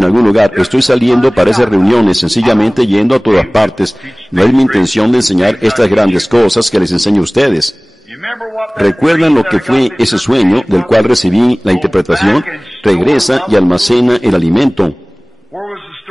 en algún lugar. Estoy saliendo para esas reuniones, sencillamente yendo a todas partes. No es mi intención de enseñar estas grandes cosas que les enseño a ustedes. ¿Recuerdan lo que fue ese sueño del cual recibí la interpretación? Regresa y almacena el alimento.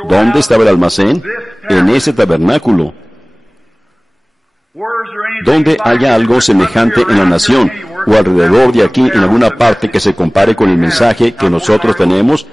¿Dónde estaba el almacén? En ese tabernáculo. Donde haya algo semejante en la nación o alrededor de aquí en alguna parte que se compare con el mensaje que nosotros tenemos.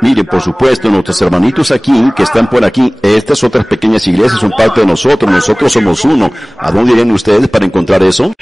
Miren, por supuesto, nuestros hermanitos aquí, que están por aquí, estas otras pequeñas iglesias son parte de nosotros, nosotros somos uno. ¿A dónde irían ustedes para encontrar eso?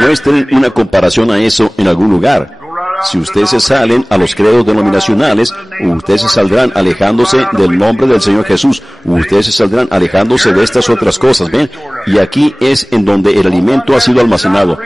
Muestren una comparación a eso en algún lugar. Si ustedes se salen a los credos denominacionales, ustedes se saldrán alejándose del nombre del Señor Jesús. Ustedes se saldrán alejándose de estas otras cosas, ¿ven? Y aquí es en donde el alimento ha sido almacenado.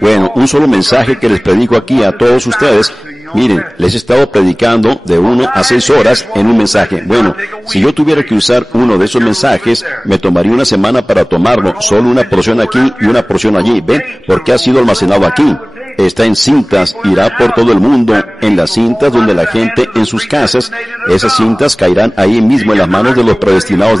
Bueno, un solo mensaje que les predico aquí a todos ustedes. Miren, les he estado predicando de uno a seis horas en un mensaje. Bueno, si yo tuviera que usar uno de esos mensajes, me tomaría una semana para tomarlo. Solo una porción aquí y una porción allí. ¿Ven? Porque ha sido almacenado aquí está en cintas, irá por todo el mundo, en las cintas donde la gente en sus casas, esas cintas caerán ahí mismo en las manos de los predestinados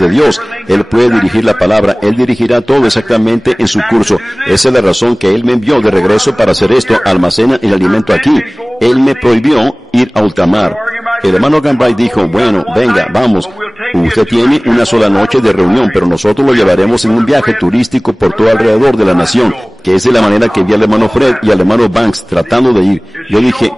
de Dios. Él puede dirigir la palabra, Él dirigirá todo exactamente en su curso. Esa es la razón que Él me envió de regreso para hacer esto, almacena el alimento aquí. Él me prohibió ir a ultramar. El hermano Gambay dijo, bueno, venga, vamos. Usted tiene una sola noche de reunión, pero nosotros lo llevaremos en un viaje turístico por todo alrededor de la nación, que es de la manera que vi al hermano Fred y al hermano Banks tratando de ir. Yo dije,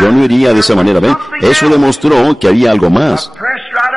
yo no iría de esa manera, ¿ven? Eso demostró que había algo más.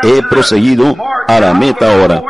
He proseguido a la meta ahora,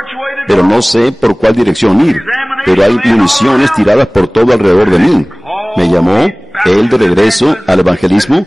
pero no sé por cuál dirección ir. Pero hay municiones tiradas por todo alrededor de mí. Me llamó él de regreso al evangelismo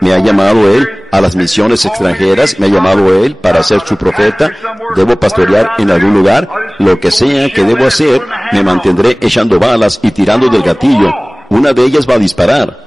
me ha llamado Él a las misiones extranjeras, me ha llamado Él para ser su profeta, debo pastorear en algún lugar, lo que sea que debo hacer, me mantendré echando balas y tirando del gatillo. Una de ellas va a disparar.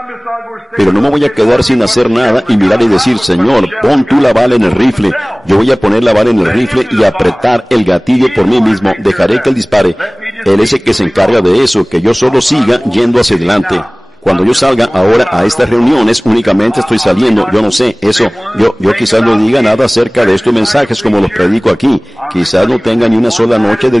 Pero no me voy a quedar sin hacer nada y mirar y decir, Señor, pon tú la bala en el rifle. Yo voy a poner la bala en el rifle y apretar el gatillo por mí mismo. Dejaré que él dispare. Él es el que se encarga de eso, que yo solo siga yendo hacia adelante. Cuando yo salga ahora a estas reuniones, únicamente estoy saliendo, yo no sé, eso, yo, yo quizás no diga nada acerca de estos mensajes como los predico aquí, quizás no tenga ni una sola noche de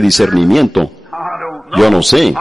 discernimiento. Yo no sé,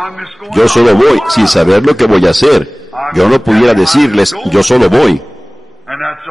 yo solo voy sin saber lo que voy a hacer. Yo no pudiera decirles, yo solo voy.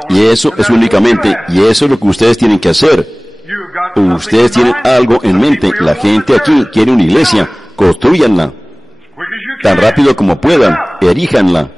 Y eso es únicamente, y eso es lo que ustedes tienen que hacer. Ustedes tienen algo en mente, la gente aquí quiere una iglesia, construyanla tan rápido como puedan, eríjanla,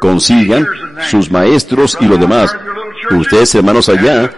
consigan sus maestros y los demás. Ustedes, hermanos, allá,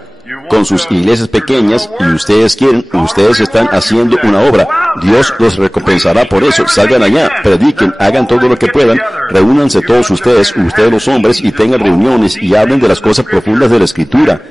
con sus iglesias pequeñas, y ustedes quieren, ustedes están haciendo una obra. Dios los recompensará por eso. Salgan allá, prediquen, hagan todo lo que puedan, reúnanse todos ustedes, ustedes los hombres, y tengan reuniones y hablen de las cosas profundas de la Escritura.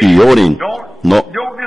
Y oren. No,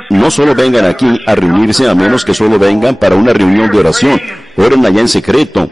no solo vengan aquí a reunirse a menos que solo vengan para una reunión de oración. Oren allá en secreto.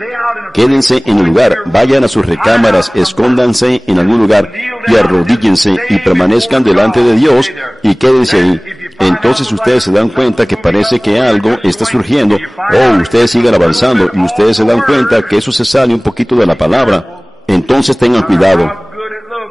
Quédense en el lugar, vayan a sus recámaras, escóndanse en algún lugar y arrodíllense y permanezcan delante de Dios y quédense ahí. Entonces ustedes se dan cuenta que parece que algo está surgiendo, o ustedes sigan avanzando y ustedes se dan cuenta que eso se sale un poquito de la palabra. Entonces tengan cuidado.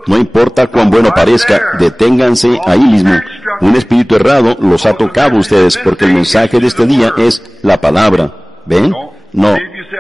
No importa cuán bueno parezca, deténganse ahí mismo. Un espíritu errado los ha tocado ustedes porque el mensaje de este día es la palabra. ¿Ven? No.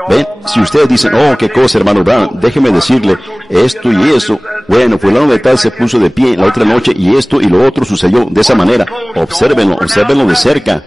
¿Ven? Si ustedes dicen, oh, qué cosa, hermano Brown, déjeme decirle esto y eso. Bueno, fulano de tal se puso de pie la otra noche y esto y lo otro sucedió de esa manera. Obsérvenlo, obsérvenlo de cerca.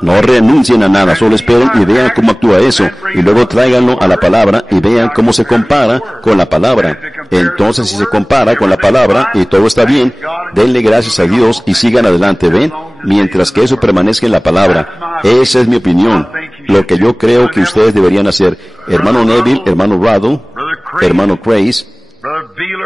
No renuncien a nada, solo esperen y vean cómo actúa eso. Y luego tráiganlo a la palabra y vean cómo se compara con la palabra. Entonces, si se compara con la palabra y todo está bien, denle gracias a Dios y sigan adelante, ¿ven? Mientras que eso permanezca en la palabra. Esa es mi opinión. Lo que yo creo que ustedes deberían hacer. Hermano Neville, hermano Rado, hermano Grace,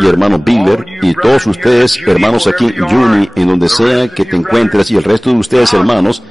y hermano Biller, y todos ustedes, hermanos aquí, Juni, en donde sea que te encuentres, y el resto de ustedes, hermanos,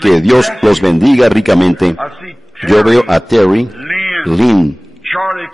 que Dios los bendiga ricamente. Yo veo a Terry, Lynn,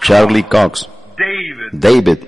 Charlie Cox, David,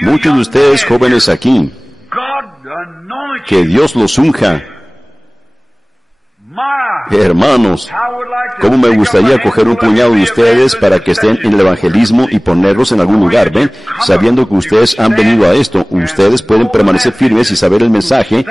muchos de ustedes jóvenes aquí, que Dios los unja. Hermanos, ¿cómo me gustaría coger un puñado de ustedes para que estén en el evangelismo y ponerlos en algún lugar? ¿Ven? Sabiendo que ustedes han venido a esto, ustedes pueden permanecer firmes y saber el mensaje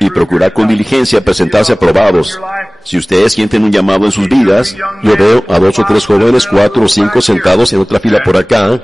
y procurar con diligencia presentarse aprobados. Si ustedes sienten un llamado en sus vidas, yo veo a dos o tres jóvenes, cuatro o cinco sentados en otra fila por acá.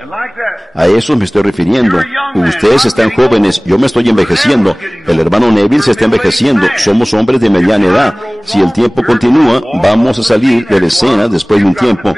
A eso me estoy refiriendo. Ustedes están jóvenes, yo me estoy envejeciendo. El hermano Neville se está envejeciendo. Somos hombres de mediana edad. Si el tiempo continúa, vamos a salir de la escena después de un tiempo.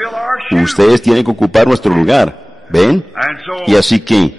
Ustedes tienen que ocupar nuestro lugar. ¿Ven? Y así que,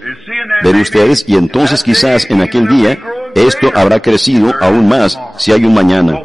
ven ustedes, y entonces quizás en aquel día, esto habrá crecido aún más si hay un mañana.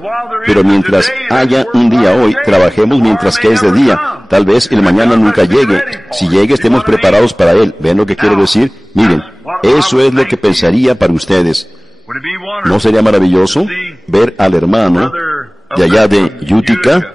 Pero mientras haya un día hoy, trabajemos mientras que es de día. Tal vez el mañana nunca llegue. Si llegue, estemos preparados para él. ¿Ven lo que quiero decir? Miren, eso es lo que pensaría para ustedes. ¿No sería maravilloso ver al hermano de allá de Utica,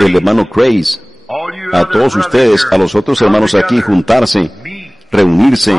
el hermano Craze, a todos ustedes, a los otros hermanos aquí, juntarse, reunirse,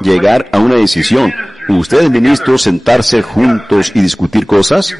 llegar a una decisión. Ustedes, ministros, sentarse juntos y discutir cosas.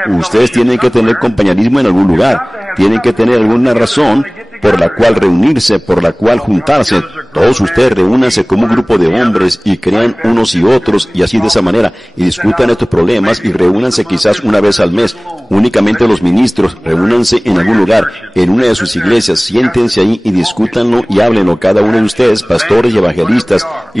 Ustedes tienen que tener compañerismo en algún lugar. Tienen que tener alguna razón por la cual reunirse, por la cual juntarse. Todos ustedes reúnanse como un grupo de hombres y crean unos y otros y así de esa manera y discutan estos problemas y reúnanse quizás una vez al mes. Únicamente los ministros, reúnanse en algún lugar, en una de sus iglesias, siéntense ahí y discútanlo y háblenlo cada uno de ustedes, pastores y evangelistas y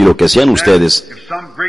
lo que sean ustedes.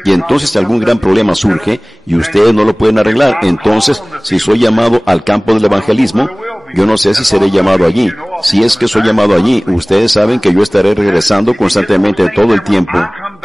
Y entonces si algún gran problema surge y ustedes no lo pueden arreglar, entonces si soy llamado al campo del evangelismo, yo no sé si seré llamado allí. Si es que soy llamado allí, ustedes saben que yo estaré regresando constantemente todo el tiempo.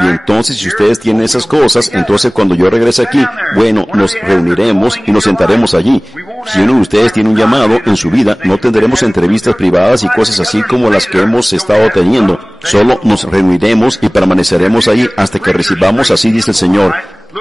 Y entonces, si ustedes tienen esas cosas, entonces cuando yo regrese aquí, bueno, nos reuniremos y nos sentaremos allí. Si uno de ustedes tiene un llamado en su vida, no tendremos entrevistas privadas y cosas así como las que hemos estado teniendo. Solo nos reuniremos y permaneceremos allí hasta que recibamos, así dice el Señor,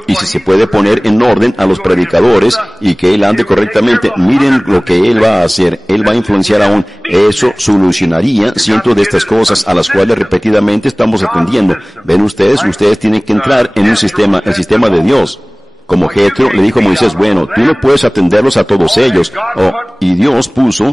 y si se puede poner en orden a los predicadores y que él ande correctamente, miren lo que él va a hacer, él va a influenciar aún. Eso solucionaría cientos de estas cosas a las cuales repetidamente estamos atendiendo. Ven ustedes, ustedes tienen que entrar en un sistema, el sistema de Dios. Como Jetro le dijo a Moisés, bueno, tú no puedes atenderlos a todos ellos. Oh, y Dios puso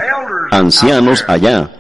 ancianos allá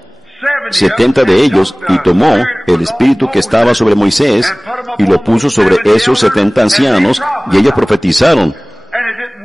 setenta de ellos y tomó el espíritu que estaba sobre Moisés y lo puso sobre esos setenta ancianos y ellos profetizaron.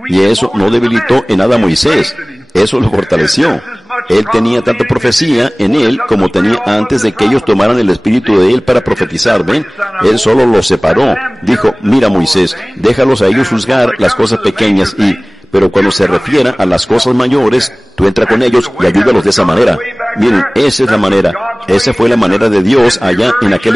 Y eso no debilitó en nada a Moisés, eso lo fortaleció. Él tenía tanta profecía en él como tenía antes de que ellos tomaran el espíritu de él para profetizar. ¿Ven? Él solo los separó. Dijo, mira Moisés, déjalos a ellos juzgar las cosas pequeñas y pero cuando se refiera a las cosas mayores, tú entra con ellos y ayúdalos de esa manera. Miren, esa es la manera. Esa fue la manera de Dios allá en aquel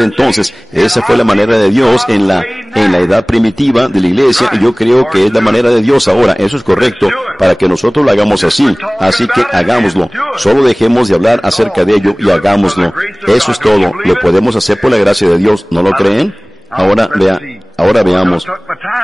entonces. Esa fue la manera de Dios en la, en la edad primitiva de la iglesia y yo creo que es la manera de Dios ahora. Eso es correcto para que nosotros lo hagamos así. Así que hagámoslo. Solo dejemos de hablar acerca de ello y hagámoslo. Eso es todo. Lo podemos hacer por la gracia de Dios. ¿No lo creen? Ahora vea, ahora veamos.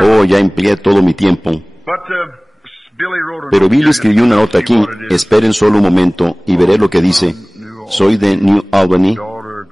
Oh, ya empleé todo mi tiempo. Pero Bill escribió una nota aquí, esperen solo un momento y veré lo que dice. Soy de New Albany,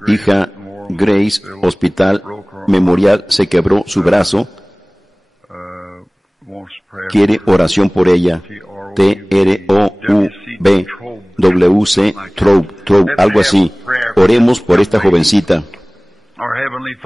hija Grace, hospital memorial, se quebró su brazo. Quiere oración por ella. T-R-O-U-B W-C Troub, algo así. Oremos por esta jovencita.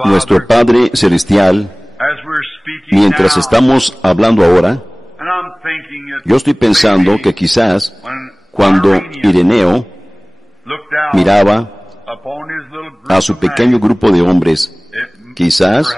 Nuestro Padre Celestial, mientras estamos hablando ahora, yo estoy pensando que quizás cuando Ireneo miraba a su pequeño grupo de hombres, quizás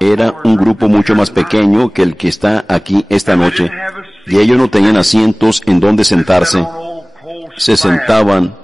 era un grupo mucho más pequeño que el que está aquí esta noche, y ellos no tenían asientos en donde sentarse, se sentaban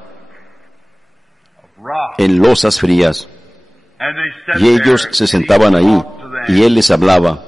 en losas frías, y ellos se sentaban ahí, y él les hablaba.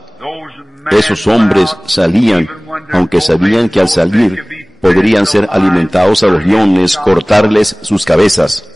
Esos hombres salían, aunque sabían que al salir podrían ser alimentados a los leones, cortarles sus cabezas.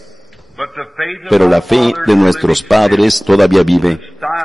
Pero la fe de nuestros padres todavía vive,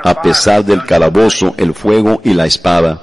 a pesar del calabozo, el fuego y la espada.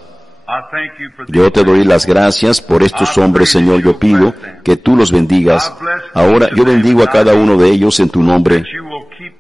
Yo te doy las gracias por estos hombres, Señor. Yo pido que tú los bendigas. Ahora yo bendigo a cada uno de ellos en tu nombre,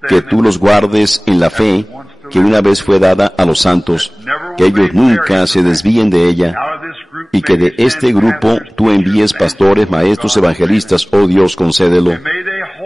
que tú los guardes en la fe que una vez fue dada a los santos, que ellos nunca se desvíen de ella y que de este grupo tú envíes pastores, maestros, evangelistas, oh Dios, concédelo,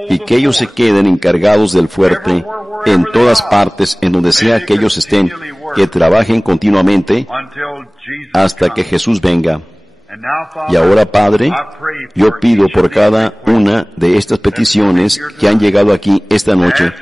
y que ellos se queden encargados del fuerte en todas partes, en donde sea que ellos estén, que trabajen continuamente hasta que Jesús venga. Y ahora, Padre, yo pido por cada una de estas peticiones que han llegado aquí esta noche,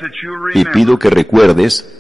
y pido que recuerdes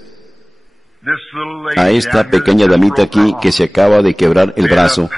a esta pequeña damita aquí que se acaba de quebrar el brazo,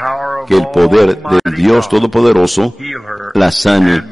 que el poder del Dios Todopoderoso la sane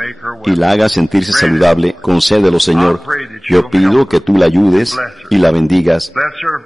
y la haga sentirse saludable. Concédelo, Señor. Yo pido que tú la ayudes y la bendigas.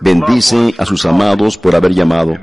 Bendice a sus amados por haber llamado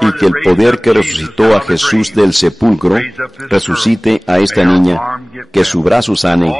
y que el poder que resucitó a Jesús del sepulcro resucite a esta niña, que su brazo sane.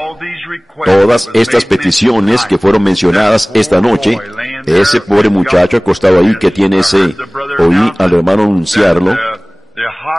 Todas estas peticiones que fueron mencionadas esta noche, ese pobre muchacho acostado ahí que tiene ese, oí al hermano anunciarlo,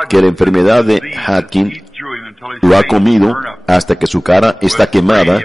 que la enfermedad de Hatkin lo ha comido hasta que su cara está quemada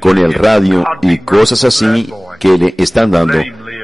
con el radio y cosas así que le están dando.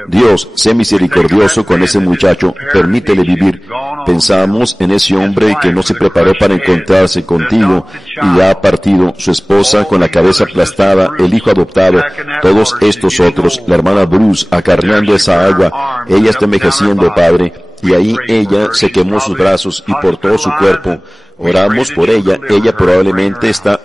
Dios, sé misericordioso con ese muchacho, permítele vivir. Pensamos en ese hombre que no se preparó para encontrarse contigo y ya ha partido, su esposa con la cabeza aplastada, el hijo adoptado, todos estos otros, la hermana Bruce acarreando esa agua, ella está envejeciendo, Padre, y ahí ella se quemó sus brazos y por todo su cuerpo. Oramos por ella, ella probablemente está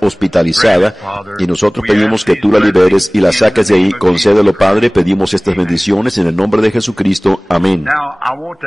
hospitalizada y nosotros pedimos que tú la liberes y la saques de ahí. Concédelo, Padre, pedimos estas bendiciones en el nombre de Jesucristo. Amén.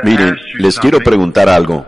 Miren, les quiero preguntar algo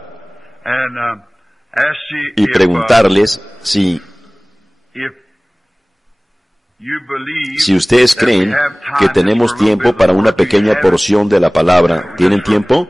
y preguntarles si si ustedes creen que tenemos tiempo para una pequeña porción de la palabra, ¿tienen tiempo?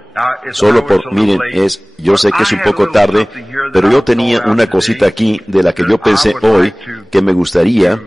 Solo por, miren, es, yo sé que es un poco tarde, pero yo tenía una cosita aquí de la que yo pensé hoy que me gustaría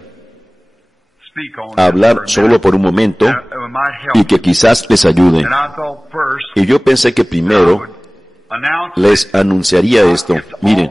hablar solo por un momento y que quizás les ayude. Y yo pensé que primero les anunciaría esto. Miren,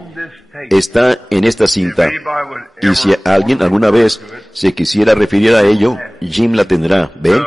está en esta cinta. Y si alguien alguna vez se quisiera referir a ello, Jim la tendrá. ¿Ven?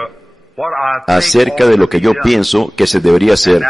acerca de lo que yo pienso que se debería hacer.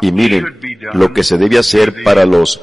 Y miren, lo que se debe hacer para los,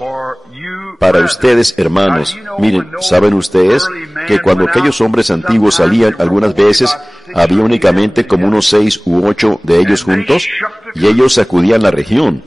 para ustedes hermanos. Miren, ¿saben ustedes que cuando aquellos hombres antiguos salían algunas veces, había únicamente como unos seis u ocho de ellos juntos? Y ellos sacudían la región.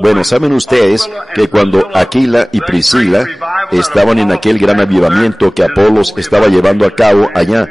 Bueno, saben ustedes que cuando Aquila y Priscila estaban en aquel gran avivamiento que Apolos estaba llevando a cabo allá,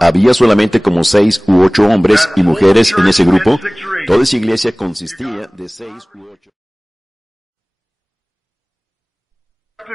había solamente como seis u ocho hombres y mujeres en ese grupo. Toda esa iglesia consistía de seis u ocho.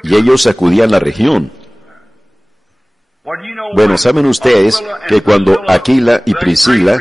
Y ellos sacudían la región. Bueno, saben ustedes que cuando Aquila y Priscila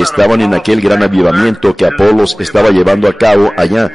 estaban en aquel gran avivamiento que Apolos estaba llevando a cabo allá,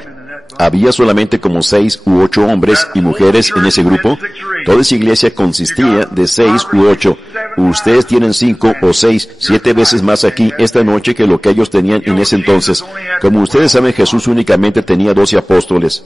había solamente como seis u ocho hombres y mujeres en ese grupo. Toda esa iglesia consistía de seis u ocho. Ustedes tienen cinco o seis, siete veces más aquí esta noche que lo que ellos tenían en ese entonces. Como ustedes saben, Jesús únicamente tenía doce apóstoles.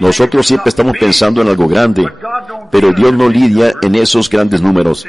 Nosotros siempre estamos pensando en algo grande, pero Dios no lidia en esos grandes números.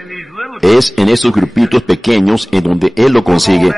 Es en esos grupitos pequeños en donde Él lo consigue.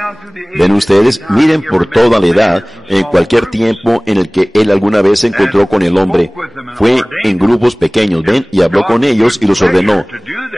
Ven ustedes, miren por toda la edad, en cualquier tiempo en el que Él alguna vez se encontró con el hombre. Fue en grupos pequeños, ven, y habló con ellos y los ordenó.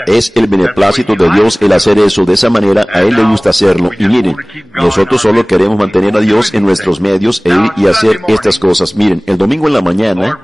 Es el beneplácito de Dios el hacer eso. De esa manera a Él le gusta hacerlo. Y miren, nosotros solo queremos mantener a Dios en nuestros medios e ir y hacer estas cosas. Miren, el domingo en la mañana,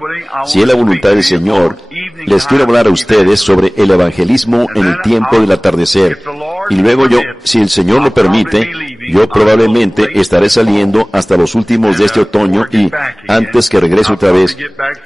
si es la voluntad del Señor, les quiero hablar a ustedes sobre el evangelismo en el tiempo del atardecer. Y luego yo, si el Señor lo permite, yo probablemente estaré saliendo hasta los últimos de este otoño y antes que regrese otra vez.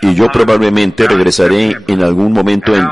Y yo probablemente regresaré en algún momento en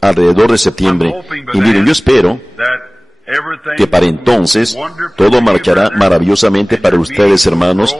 alrededor de septiembre. Y miren, yo espero que para entonces todo marchará maravillosamente para ustedes, hermanos,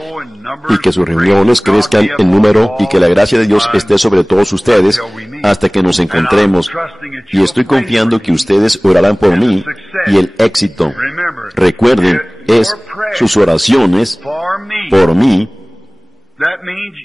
y que sus reuniones crezcan en número y que la gracia de Dios esté sobre todos ustedes hasta que nos encontremos. Y estoy confiando que ustedes orarán por mí y el éxito. Recuerden, es sus oraciones por mí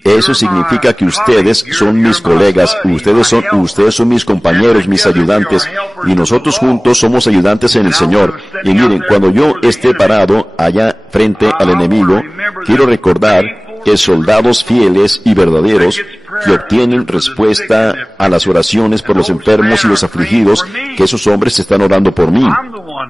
eso significa que ustedes son mis colegas, ustedes son, ustedes son mis compañeros, mis ayudantes, y nosotros juntos somos ayudantes en el Señor. Y miren, cuando yo esté parado allá frente al enemigo, quiero recordar es soldados fieles y verdaderos que obtienen respuesta a las oraciones por los enfermos y los afligidos, que esos hombres están orando por mí.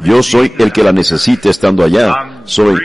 Yo soy el que la necesita estando allá. Soy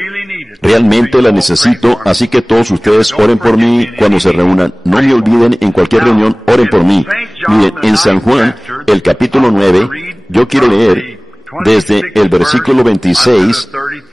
Realmente la necesito, así que todos ustedes oren por mí cuando se reúnan. No me olviden, en cualquier reunión, oren por mí. Miren, en San Juan, el capítulo 9, yo quiero leer desde el versículo 26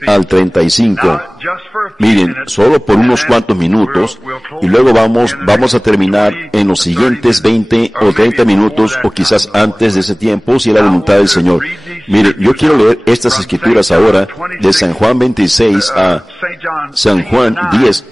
al 35. Miren, solo por unos cuantos minutos y luego vamos, vamos a terminar en los siguientes 20 o 30 minutos o quizás antes de ese tiempo si es la voluntad del Señor. Miren, yo quiero leer estas escrituras ahora de San Juan 26 a San Juan 10.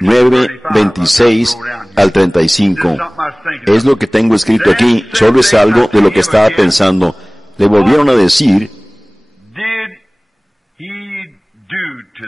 9, 26 al 35. Es lo que tengo escrito aquí, solo es algo de lo que estaba pensando le volvieron a decir,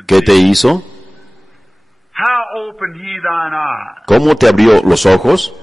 ¿qué te hizo? ¿Cómo te abrió los ojos?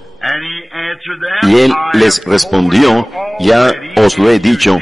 Y él les respondió, ya os lo he dicho,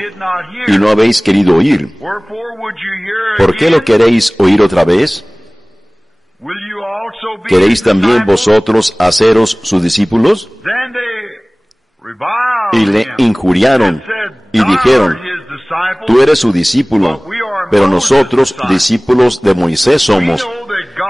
y no habéis querido oír. ¿Por qué lo queréis oír otra vez? ¿Queréis también vosotros haceros sus discípulos? Y le injuriaron y dijeron, tú eres su discípulo, pero nosotros discípulos de Moisés somos.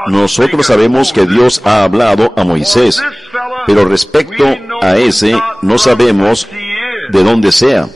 Nosotros sabemos que Dios ha hablado a Moisés, pero respecto a ese no sabemos de dónde sea.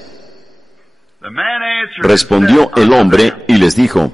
Respondió el hombre y les dijo,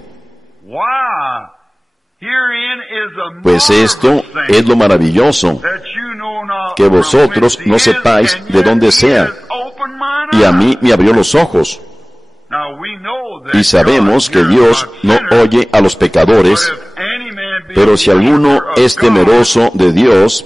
pues esto es lo maravilloso, que vosotros no sepáis de dónde sea. Y a mí me abrió los ojos. Y sabemos que Dios no oye a los pecadores, pero si alguno es temeroso de Dios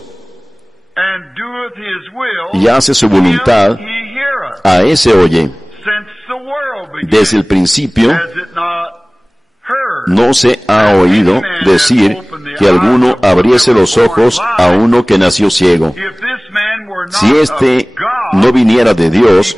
y hace su voluntad, a ese oye. Desde el principio, no se ha oído decir que alguno abriese los ojos a uno que nació ciego. Si éste no viniera de Dios,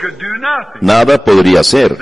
nada podría hacer.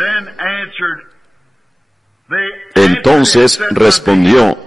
Entonces respondió,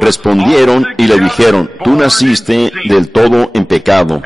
respondieron y le dijeron, tú naciste del todo en pecado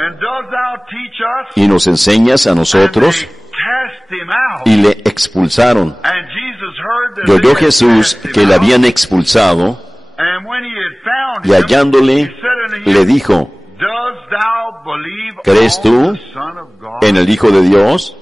y nos enseñas a nosotros y le expulsaron. Y oyó Jesús que le habían expulsado y hallándole le dijo, ¿crees tú en el Hijo de Dios?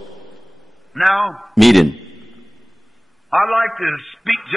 Miren,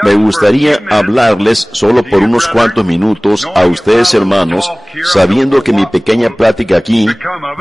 me gustaría hablarles solo por unos cuantos minutos a ustedes hermanos, sabiendo que mi pequeña plática aquí,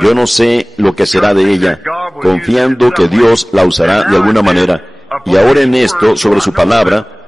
yo no sé lo que será de ella, confiando que Dios la usará de alguna manera. Y ahora en esto, sobre su palabra,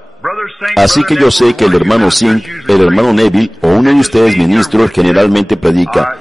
Así que yo sé que el hermano Singh, el hermano Neville o uno de ustedes ministros generalmente predica.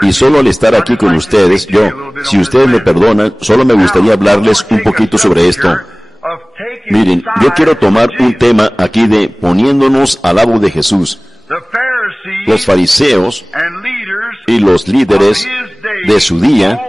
Y solo al estar aquí con ustedes, yo, si ustedes me perdonan, solo me gustaría hablarles un poquito sobre esto. Miren, yo quiero tomar un tema aquí de poniéndonos al lado de Jesús. Los fariseos y los líderes de su día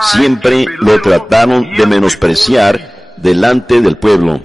siempre lo trataron de menospreciar delante del pueblo.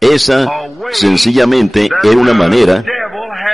Esa sencillamente era una manera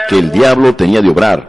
que el diablo tenía de obrar.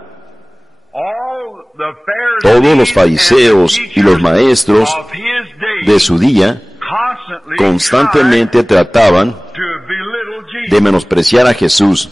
Todos los fariseos y los maestros de su día constantemente trataban de menospreciar a Jesús.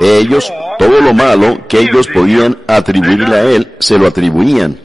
Ellos, todo lo malo que ellos podían atribuirle a Él, se lo atribuían.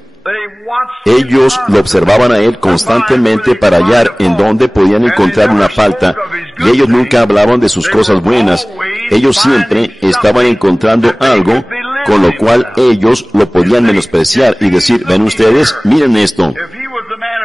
Ellos lo observaban a Él constantemente para hallar en dónde podían encontrar una falta y ellos nunca hablaban de sus cosas buenas. Ellos siempre estaban encontrando algo con lo cual ellos lo podían menospreciar y decir, ven ustedes, miren esto.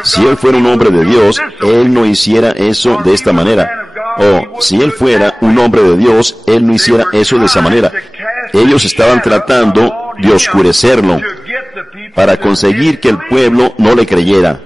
Si él fuera un hombre de Dios, él no hiciera eso de esta manera. O si él fuera un hombre de Dios, él no hiciera eso de esa manera. Ellos estaban tratando de oscurecerlo para conseguir que el pueblo no le creyera.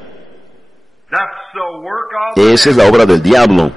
Esa es la obra del diablo.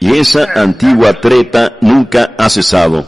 Y esa antigua treta nunca ha cesado.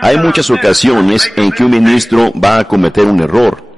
Hay muchas ocasiones en que un ministro va a cometer un error.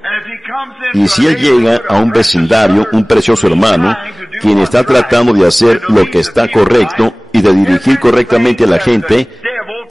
Y si él llega a un vecindario, un precioso hermano, quien está tratando de hacer lo que está correcto, y de dirigir correctamente a la gente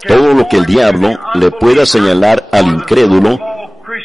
todo lo que el diablo le pueda señalar al incrédulo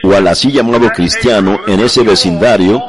o al así llamado cristiano en ese vecindario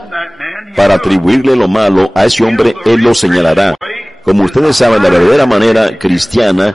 para atribuirle lo malo a ese hombre, él lo señalará. Como ustedes saben, la verdadera manera cristiana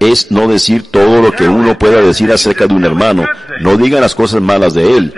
es no decir todo lo que uno pueda decir acerca de un hermano. No digan las cosas malas de él.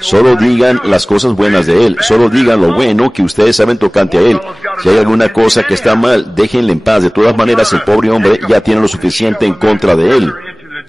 Solo digan las cosas buenas de él. Solo digan lo bueno que ustedes saben tocante a él. Si hay alguna cosa que está mal, déjenle en paz. De todas maneras, el pobre hombre ya tiene lo suficiente en contra de él.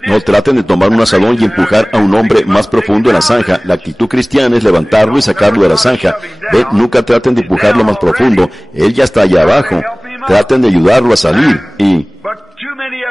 No traten de tomar un asadón y empujar a un hombre más profundo en la zanja. La actitud cristiana es levantarlo y sacarlo de la zanja. Ve, nunca traten de empujarlo más profundo. Él ya está allá abajo. Traten de ayudarlo a salir. Y,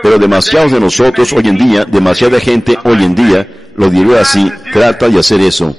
pero demasiados de nosotros hoy en día, demasiada gente hoy en día, lo diré así, trata de hacer eso.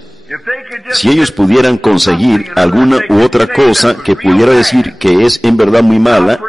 Si ellos pudieran conseguir alguna u otra cosa que pudiera decir que es en verdad muy mala,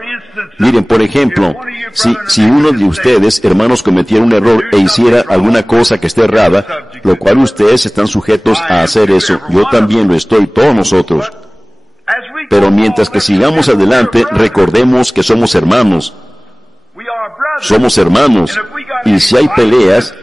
miren, por ejemplo, si, si uno de ustedes, hermanos, cometiera un error e hiciera alguna cosa que esté errada, lo cual ustedes están sujetos a hacer eso, yo también lo estoy, todos nosotros. Pero mientras que sigamos adelante, recordemos que somos hermanos. Somos hermanos. Y si hay peleas,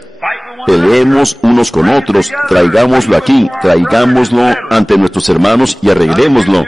peleemos unos con otros, traigámoslo aquí, traigámoslo ante nuestros hermanos y arreglémoslo.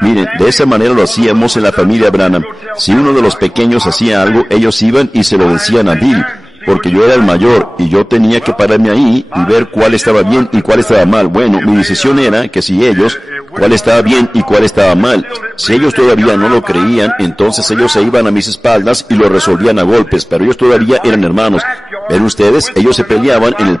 Miren, de esa manera lo hacíamos en la familia Branham. Si uno de los pequeños hacía algo, ellos iban y se lo decían a Bill, porque yo era el mayor y yo tenía que pararme ahí y ver cuál estaba bien y cuál estaba mal. Bueno, mi decisión era que si ellos cuál estaba bien y cuál estaba mal. Si ellos todavía no lo creían, entonces ellos se iban a mis espaldas y lo resolvían a golpes, pero ellos todavía eran hermanos. Ven ustedes, ellos se peleaban en el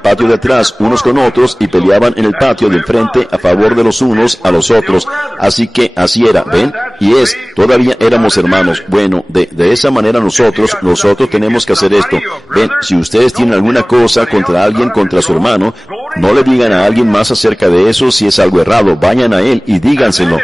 patio de atrás unos con otros y peleaban en el patio de enfrente a favor de los unos a los otros. Así que así era, ven, y es, todavía éramos hermanos. Bueno, de, de esa manera nosotros, nosotros tenemos que hacer esto. Ven, si ustedes tienen alguna cosa contra alguien, contra su hermano, no le digan a alguien más acerca de eso si es algo errado, vayan a él y díganselo.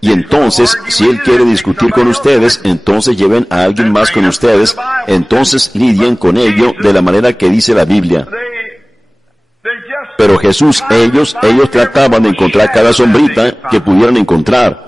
Y entonces, si él quiere discutir con ustedes, entonces lleven a alguien más con ustedes, entonces lidien con ello de la manera que dice la Biblia. Pero Jesús, ellos, ellos trataban de encontrar cada sombrita que pudieran encontrar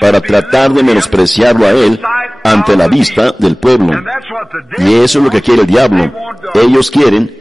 para tratar de menospreciarlo a él ante la vista del pueblo. Y eso es lo que quiere el diablo. Ellos quieren,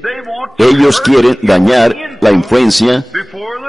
ellos quieren dañar la influencia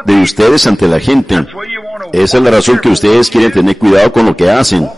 de ustedes ante la gente. Esa es la razón que ustedes quieren tener cuidado con lo que hacen.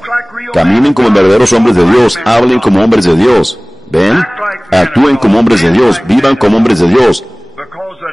Caminen como verdaderos hombres de Dios, hablen como hombres de Dios. ¿Ven? Actúen como hombres de Dios, vivan como hombres de Dios.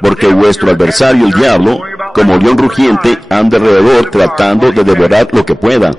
Porque vuestro adversario, el diablo, como león rugiente, anda alrededor tratando de devorar lo que pueda.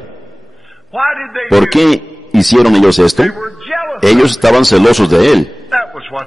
¿Por qué hicieron ellos esto? Ellos estaban celosos de él.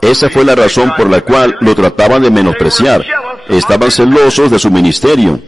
Esa fue la razón por la cual lo trataban de menospreciar. Estaban celosos de su ministerio.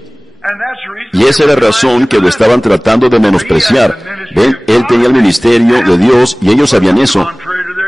Y esa es la razón que lo estaban tratando de menospreciar. Él tenía el ministerio de Dios y ellos sabían eso.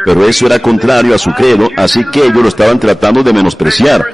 Pero eso era contrario a su credo, así que ellos lo estaban tratando de menospreciar.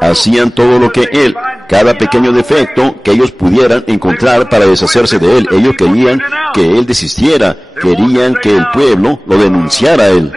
Hacían todo lo que él, cada pequeño defecto que ellos pudieran encontrar para deshacerse de él. Ellos querían que él desistiera, querían que el pueblo lo denunciara a él.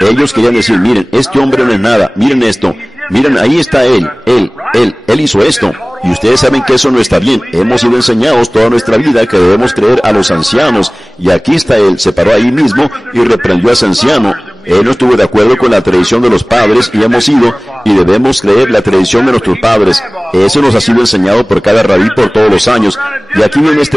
Ellos querían decir, miren, este hombre no es nada, miren esto, miren, ahí está él, él, él, él hizo esto. Y ustedes saben que eso no está bien. Hemos sido enseñados toda nuestra vida que debemos creer a los ancianos. Y aquí está él, se paró ahí mismo y reprendió a ese anciano. Él no estuvo de acuerdo con la tradición de los padres y hemos ido y debemos creer la tradición de nuestros padres. Eso nos ha sido enseñado por cada rabí por todos los años. Y aquí viene este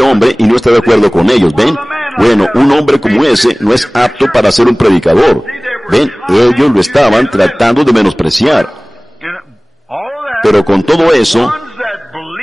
hombre y no está de acuerdo con ellos, ¿ven? Bueno, un hombre como ese no es apto para ser un predicador. Ven, ellos lo estaban tratando de menospreciar. Pero con todo eso,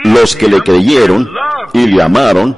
los que le creyeron y le amaron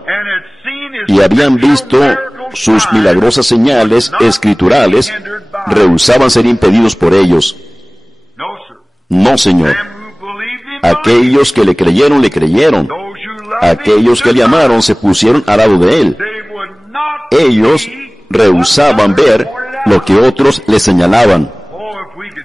y habían visto sus milagrosas señales escriturales, rehusaban ser impedidos por ellos. No, Señor. Aquellos que le creyeron, le creyeron. Aquellos que le amaron se pusieron al lado de él. Ellos rehusaban ver lo que otros le señalaban.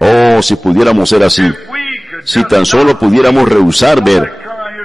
Oh, si pudiéramos ser así. Si tan solo pudiéramos rehusar ver.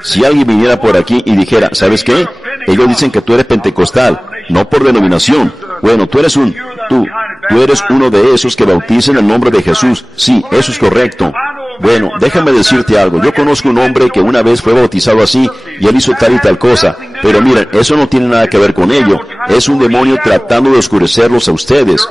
Si alguien viniera por aquí y dijera, ¿sabes qué? Ellos dicen que tú eres pentecostal, no por denominación. Bueno, tú eres un, tú, tú eres uno de esos que bautizan el nombre de Jesús. Sí, eso es correcto. Bueno, déjame decirte algo. Yo conozco un hombre que una vez fue bautizado así y él hizo tal y tal cosa. Pero miren, eso no tiene nada que ver con ello. Es un demonio tratando de oscurecerlos a ustedes.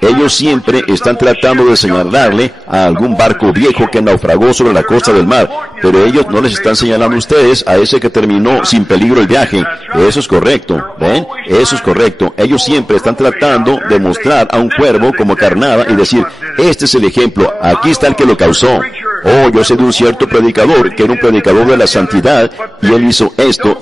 Ellos siempre están tratando de señalarle a algún barco viejo que naufragó sobre la costa del mar, pero ellos no les están señalando a ustedes a ese que terminó sin peligro el viaje. Eso es correcto, ¿ven? Eso es correcto. Ellos siempre están tratando de mostrar a un cuervo como carnada y decir, este es el ejemplo, aquí está el que lo causó. Oh, yo sé de un cierto predicador que era un predicador de la santidad y él hizo esto,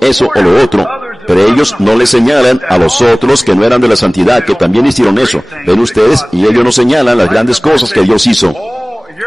eso o lo otro. Pero ellos no le señalan a los otros que no eran de la santidad, que también hicieron eso. Ven ustedes, y ellos no señalan las grandes cosas que Dios hizo.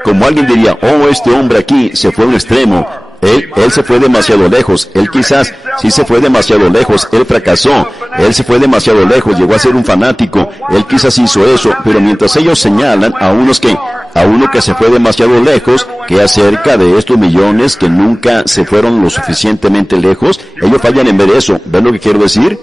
Como alguien diría, oh, este hombre aquí se fue a un extremo. Él, él se fue demasiado lejos. Él quizás sí se fue demasiado lejos. Él fracasó. Él se fue demasiado lejos. Llegó a ser un fanático. Él quizás hizo eso. Pero mientras ellos señalan a unos que, a uno que se fue demasiado lejos, que acerca de estos millones que nunca se fueron lo suficientemente lejos, ellos fallan en ver eso. ¿Ven lo que quiero decir?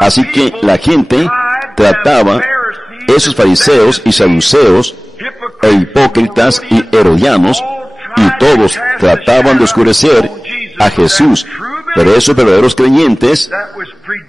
Así que la gente trataba esos fariseos y saduceos e hipócritas y herodianos y todos trataban de oscurecer a Jesús. Pero esos verdaderos creyentes,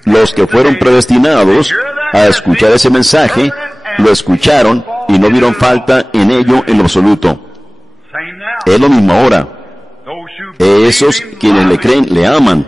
los que fueron predestinados a escuchar ese mensaje, lo escucharon y no vieron falta en ello en lo absoluto. Es lo mismo ahora. Esos quienes le creen le aman.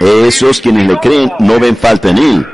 Esos quienes le creen no ven falta en él.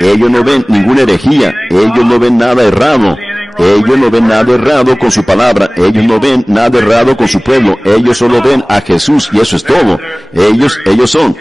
Ellos no ven ninguna herejía. Ellos no ven nada errado. Ellos no ven nada errado con su palabra. Ellos no ven nada errado con su pueblo. Ellos solo ven a Jesús y eso es todo. Ellos, ellos son.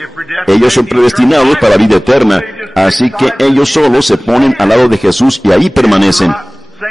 Ellos son predestinados para vida eterna. Así que ellos solo se ponen al lado de Jesús y ahí permanecen.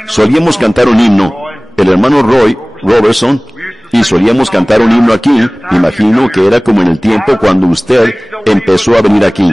Solíamos cantar un himno. El hermano Roy Robertson y solíamos cantar un himno aquí. Imagino que era como en el tiempo cuando usted empezó a venir aquí.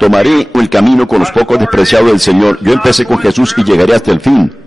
Tomaré el camino con los pocos despreciados del Señor. Yo empecé con Jesús y llegaré hasta el fin.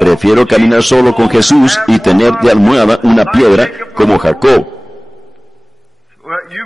Prefiero caminar solo con Jesús y tener de almohada una piedra como Jacob.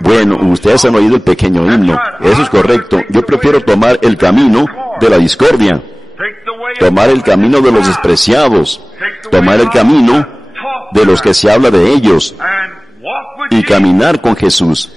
Bueno, ustedes han oído el pequeño himno. Eso es correcto. Yo prefiero tomar el camino de la discordia. Tomar el camino de los despreciados. Tomar el camino de los que se habla de ellos. Y caminar con Jesús.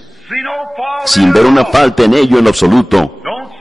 Sin ver una falta en ello en absoluto.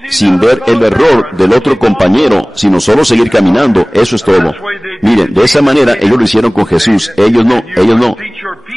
Sin ver el error del otro compañero, sino solo seguir caminando. Eso es todo. Miren, de esa manera ellos lo hicieron con Jesús. Ellos no, ellos no.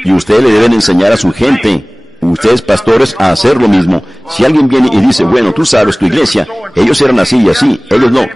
Y ustedes le deben enseñar a su gente ustedes pastores a hacer lo mismo. Si alguien viene y dice, bueno, tú sabes, tu iglesia, ellos eran así y así, ellos no.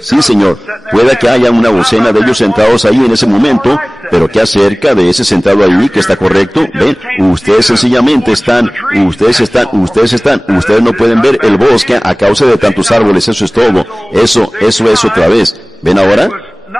Sí, Señor, pueda que haya una docena de ellos sentados ahí en ese momento, pero que acerca de ese sentado ahí que está correcto, ven, ustedes sencillamente están, ustedes están, ustedes están, ustedes no pueden ver el bosque a causa de tantos árboles, eso es todo. Eso, eso es otra vez. ¿Ven ahora?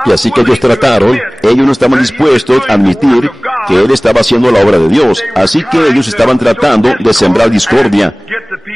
Y así que ellos trataron, ellos no estaban dispuestos a admitir que Él estaba haciendo la obra de Dios. Así que ellos estaban tratando de sembrar discordia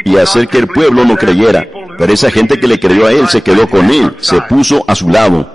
y hacer que el pueblo no creyera. Pero esa gente que le creyó a Él se quedó con Él, se puso a su lado.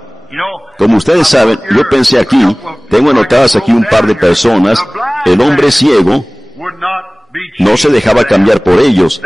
Como ustedes saben, yo pensé aquí, tengo anotadas aquí un par de personas, el hombre ciego no se dejaba cambiar por ellos.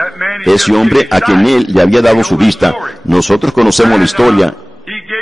Ese hombre a quien él le había dado su vista. Nosotros conocemos la historia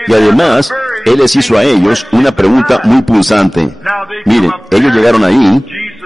y además, Él les hizo a ellos una pregunta muy pulsante. Miren, ellos llegaron ahí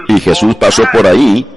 y Jesús pasó por ahí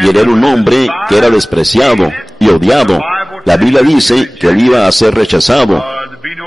y él era un hombre que era despreciado y odiado. La Biblia dice que él iba a ser rechazado,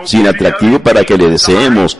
sin atractivo para que le deseemos.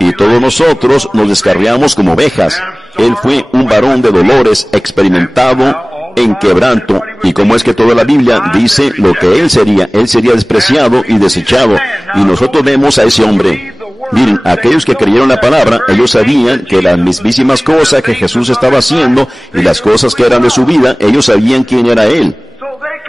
Y todos nosotros nos descarriamos como ovejas. Él fue un varón de dolores experimentado en quebranto. Y como es que toda la Biblia dice lo que él sería, él sería despreciado y desechado. Y nosotros vemos a ese hombre. Miren, aquellos que creyeron la palabra, ellos sabían que las mismísimas cosas que Jesús estaba haciendo y las cosas que eran de su vida, ellos sabían quién era él.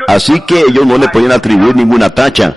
Así que ellos no le podían atribuir ninguna tacha,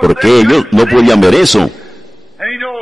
porque ellos no podían ver eso.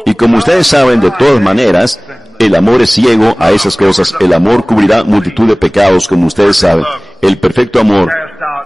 Y como ustedes saben, de todas maneras, el amor es ciego a esas cosas. El amor cubrirá multitud de pecados, como ustedes saben. El perfecto amor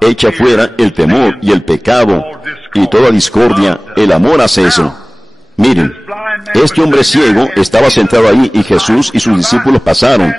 echa fuera el temor y el pecado y toda discordia. El amor hace eso. Miren, este hombre ciego estaba sentado ahí y Jesús y sus discípulos pasaron.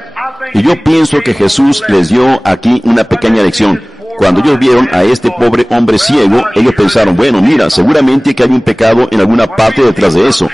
Y yo pienso que Jesús les dio aquí una pequeña lección. Cuando ellos vieron a este pobre hombre ciego, ellos pensaron, bueno, mira, seguramente que hay un pecado en alguna parte detrás de eso.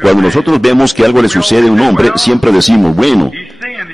cuando nosotros vemos que algo le sucede a un hombre, siempre decimos, bueno,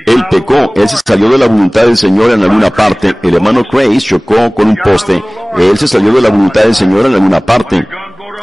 él pecó, él se salió de la voluntad del Señor en alguna parte. El hermano Grace chocó con un poste. Él se salió de la voluntad del Señor en alguna parte.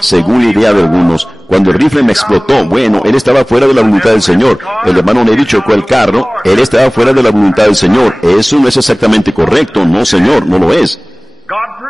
Según la idea de algunos, cuando el rifle me explotó, bueno, él estaba fuera de la voluntad del Señor. El hermano Neville chocó el carro, él estaba fuera de la voluntad del Señor. Eso no es exactamente correcto, no Señor, no lo es.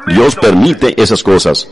Dios permite esas cosas.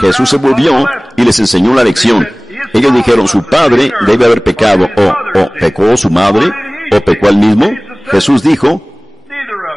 Jesús se volvió y les enseñó la lección. Ellos dijeron, su padre debe haber pecado, o, o pecó su madre, o pecó él mismo. Jesús dijo,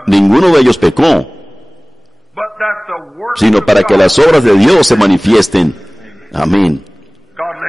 ninguno de ellos pecó, sino para que las obras de Dios se manifiesten. Amén.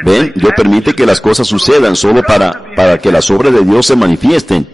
Ven, Dios permite que las cosas sucedan solo para, para que las obras de Dios se manifiesten.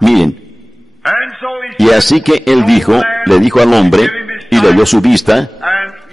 Miren, y así que él dijo, le dijo al hombre, y le dio su vista,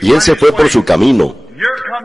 y él se fue por su camino.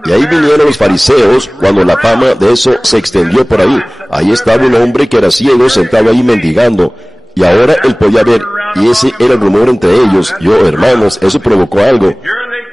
Y ahí vinieron los fariseos cuando la fama de eso se extendió por ahí. Ahí estaba un hombre que era ciego sentado ahí mendigando. Y ahora él podía ver, y ese era el rumor entre ellos. Yo, hermanos, eso provocó algo.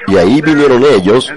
Y ahí vinieron ellos,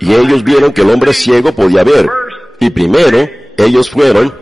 y ellos vieron que el hombre ciego podía ver. Y primero, ellos fueron,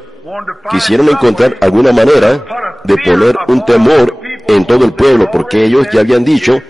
quisieron encontrar alguna manera de poner un temor en todo el pueblo, porque ellos ya habían dicho,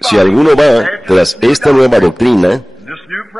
si alguno va tras esta nueva doctrina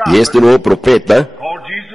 y este nuevo profeta,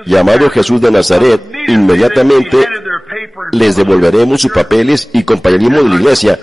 llamado Jesús de Nazaret, inmediatamente les devolveremos sus papeles y compañerismo de la iglesia.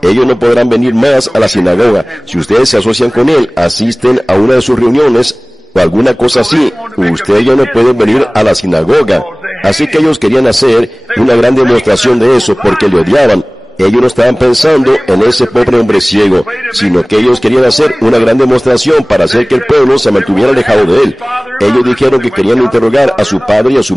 Ellos no podrán venir más a la sinagoga. Si ustedes se asocian con él, asisten a una de sus reuniones o alguna cosa así, ustedes ya no pueden venir a la sinagoga. Así que ellos querían hacer una gran demostración de eso porque le odiaban. Ellos no estaban pensando en ese pobre hombre ciego, sino que ellos querían hacer una gran demostración para hacer que el pueblo se mantuviera alejado de él. Ellos dijeron que querían interrogar a su padre y a su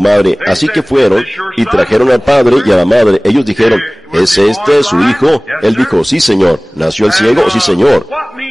madre, así que fueron y trajeron al padre y a la madre. Ellos dijeron, ¿es este su hijo? Él dijo, sí señor. ¿Nació el ciego? Sí señor.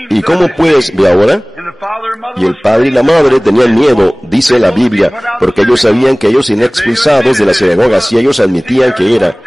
¿Y cómo pues ve ahora? Y el padre y la madre tenían miedo, dice la Biblia, porque ellos sabían que ellos eran expulsados de la sinagoga si ellos admitían que era.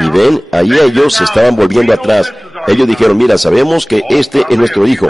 Y ven, ahí ellos se estaban volviendo atrás. Ellos dijeron, mira, sabemos que este es nuestro hijo.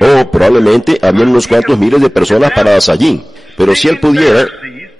Oh, probablemente habían unos cuantos miles de personas paradas allí. Pero si él pudiera,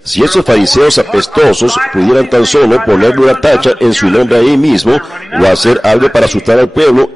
si esos fariseos apestosos pudieran tan solo ponerle una tacha en su nombre ahí mismo o hacer algo para asustar al pueblo,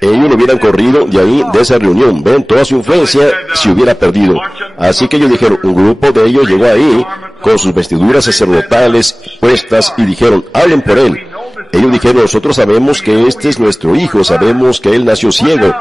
ellos no hubieran corrido de ahí, de esa reunión. Ven, toda su influencia se hubiera perdido. Así que ellos dijeron, un grupo de ellos llegó ahí con sus vestiduras sacerdotales puestas y dijeron, hablen por él. Ellos dijeron, nosotros sabemos que este es nuestro hijo, sabemos que él nació ciego.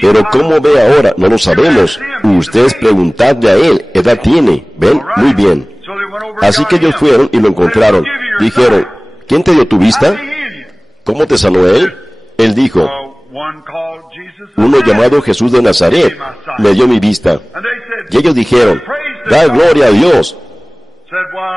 Pero ¿cómo ve ahora? No lo sabemos. Ustedes preguntadle a él, edad tiene. ¿Ven? Muy bien. Así que ellos fueron y lo encontraron. Dijeron, ¿quién te dio tu vista? ¿Cómo te sanó él? Él dijo, uno llamado Jesús de Nazaret me dio mi vista. Y ellos dijeron, da gloria a Dios.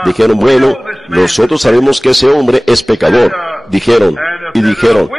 Dijeron, bueno, nosotros sabemos que ese hombre es pecador. Dijeron, y dijeron,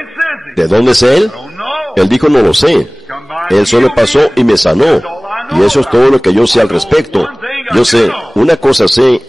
¿de dónde es él? Él dijo, no lo sé. Él solo pasó y me sanó. Y eso es todo lo que yo sé al respecto. Yo sé, una cosa sé,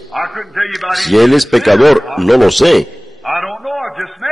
si él es pecador, no lo sé.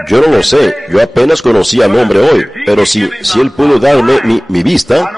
Yo no lo sé, yo apenas conocí al hombre hoy, pero si, si él pudo darme mi, mi vista,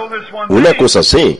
una cosa sé,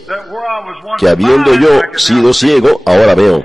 que habiendo yo sido ciego, ahora veo.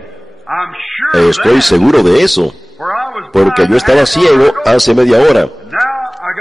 Estoy seguro de eso, porque yo estaba ciego hace media hora,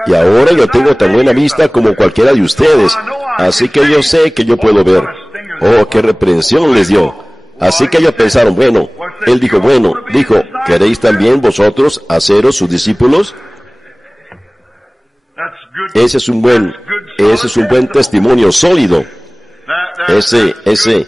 y ahora yo tengo tan buena vista como cualquiera de ustedes, así que yo sé que yo puedo ver. Oh, qué reprensión les dio. Así que ellos pensaron, bueno, él dijo, bueno, dijo, ¿queréis también vosotros haceros sus discípulos? Ese es un buen, ese es un buen testimonio sólido. Ese, ese,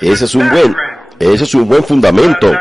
ese es un buen, ese es un buen fundamento.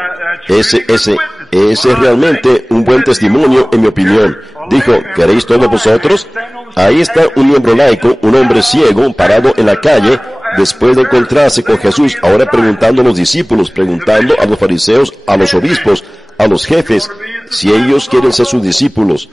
Ese, ese, ese es realmente un buen testimonio, en mi opinión. Dijo, ¿queréis todos vosotros? Ahí está un miembro laico, un hombre ciego, parado en la calle, después de encontrarse con Jesús, ahora preguntando a los discípulos, preguntando a los fariseos, a los obispos, a los jefes, si ellos quieren ser sus discípulos.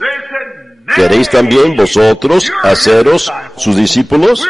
¿Queréis también vosotros haceros sus discípulos?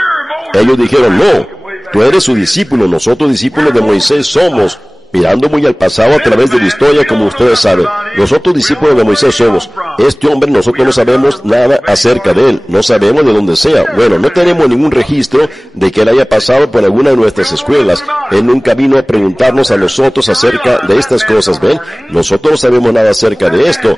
Ellos dijeron, no, tú eres su discípulo, nosotros discípulos de Moisés somos, mirando muy al pasado a través de la historia como ustedes saben. nosotros discípulos de Moisés somos. Este hombre nosotros no sabemos nada acerca de él, no sabemos de dónde sea. Bueno, no tenemos ningún registro de que él haya pasado por alguna de nuestras escuelas. Él nunca vino a preguntarnos a nosotros acerca de estas cosas, ¿ven? Nosotros no sabemos nada acerca de esto.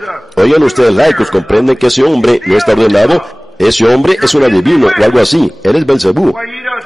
Oigan ustedes laicos, comprenden que ese hombre no está ordenado ese hombre es un adivino o algo así. Él es Belzebú.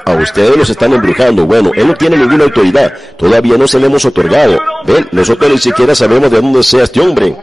A ustedes los están embrujando. Bueno, él no tiene ninguna autoridad. Todavía no se le hemos otorgado. Ven, nosotros ni siquiera sabemos de dónde sea este hombre.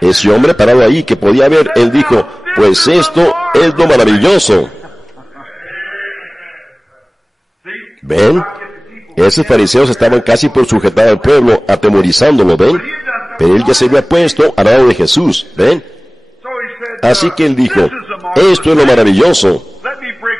Ese hombre parado ahí que podía ver, él dijo, pues esto es lo maravilloso. ¿Ven? Esos fariseos estaban casi por sujetar al pueblo, atemorizándolo, ¿ven? Pero él ya se había puesto al lado de Jesús, ¿ven? Así que él dijo, esto es lo maravilloso.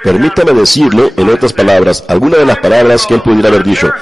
Permítame decirlo, en otras palabras, alguna de las palabras que él pudiera haber dicho.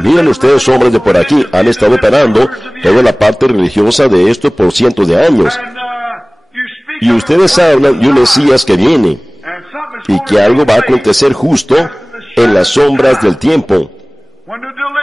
Miren ustedes, hombres de por aquí, han estado operando toda la parte religiosa de esto por cientos de años. Y ustedes hablan de un Mesías que viene y que algo va a acontecer justo en las sombras del tiempo,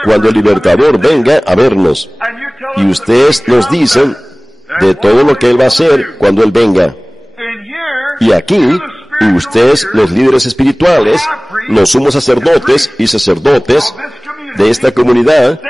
cuando el libertador venga a vernos. Y ustedes nos dicen de todo lo que Él va a hacer cuando Él venga. Y aquí, ustedes, los líderes espirituales, los sumos sacerdotes y sacerdotes de esta comunidad,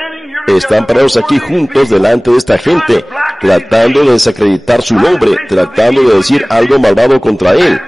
están parados aquí juntos delante de esta gente, tratando de desacreditar su nombre, tratando de decir algo malvado contra él.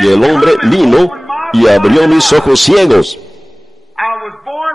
Y el hombre vino y abrió mis ojos ciegos.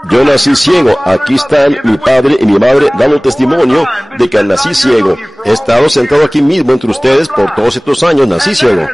Yo nací ciego. Aquí están mi padre y mi madre dando testimonio de que nací ciego. He estado sentado aquí mismo entre ustedes por todos estos años. Nací ciego.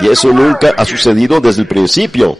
Y eso nunca ha sucedido desde el principio.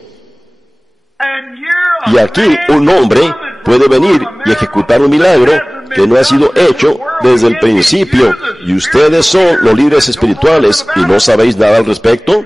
Y aquí un hombre puede venir y ejecutar un milagro que no ha sido hecho desde el principio. Y ustedes son los líderes espirituales y no sabéis nada al respecto.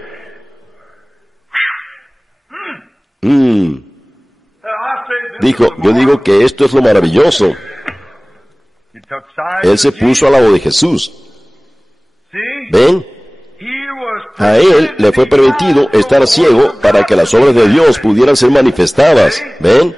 Mm. Dijo, yo digo que esto es lo maravilloso. Él se puso al lado de Jesús. ¿Ven? A él le fue permitido estar ciego para que las obras de Dios pudieran ser manifestadas. ¿Ven?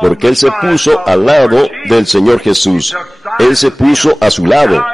Porque él se puso al lado del Señor Jesús. Él se puso a su lado.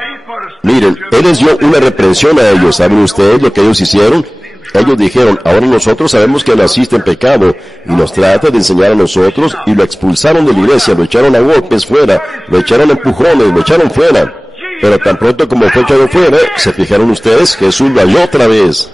Miren, él les dio una reprensión a ellos. ¿Saben ustedes lo que ellos hicieron? Ellos dijeron, ahora nosotros sabemos que naciste en pecado y nos trata de enseñar a nosotros y lo expulsaron de la iglesia, lo echaron a golpes fuera, lo echaron a empujones, lo echaron fuera. Pero tan pronto como fue echado fuera, se fijaron ustedes, Jesús lo halló otra vez.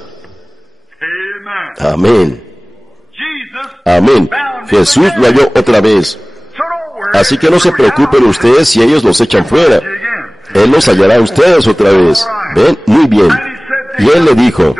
Amén. Amén. Jesús lo halló otra vez. Así que no se preocupen ustedes si ellos los echan fuera. Él los hallará a ustedes otra vez. Ven, muy bien. Y él le dijo,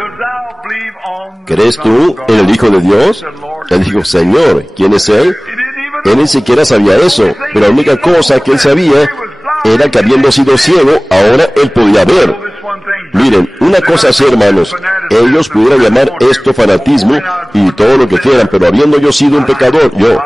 ¿crees tú en el Hijo de Dios? Él dijo, Señor, ¿quién es Él? Él ni siquiera sabía eso, pero la única cosa que él sabía era que habiendo sido ciego, ahora él podía ver. Miren, una cosa así, hermanos, ellos pudieran llamar esto fanatismo y todo lo que quieran, pero habiendo yo sido un pecador, yo,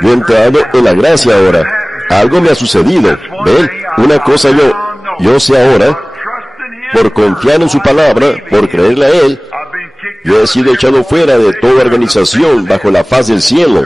yo he entrado en la gracia ahora. Algo me ha sucedido. ¿Ven? Una cosa yo, yo sé ahora por confiar en su palabra, por creerle a Él, yo he sido echado fuera de toda organización bajo la faz del cielo.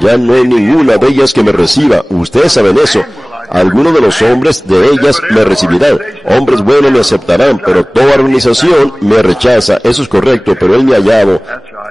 Ya no hay ninguna de ellas que me reciba. Ustedes saben eso. Algunos de los hombres de ellas me recibirán. Hombres buenos me aceptarán, pero toda organización me rechaza. Eso es correcto, pero Él me ha hallado.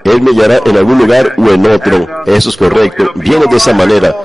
Él me hallará en algún lugar o en otro. Eso es correcto. Viene de esa manera.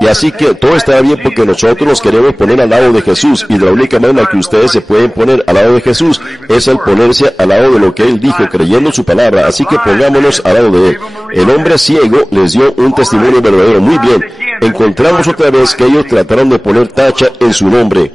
Y así que todo está bien porque nosotros nos queremos poner al lado de Jesús y la única manera que ustedes se pueden poner al lado de Jesús es el ponerse al lado de lo que Él dijo, creyendo su palabra. Así que pongámonos al lado de Él. El hombre ciego les dio un testimonio verdadero. Muy bien. Encontramos otra vez que ellos trataron de poner tacha en su nombre.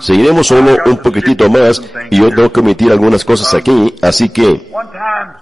Seguiremos solo un poquitito más y yo tengo que omitir algunas cosas aquí, así que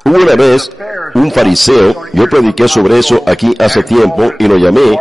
una vez un fariseo, yo prediqué sobre eso aquí hace tiempo y lo llamé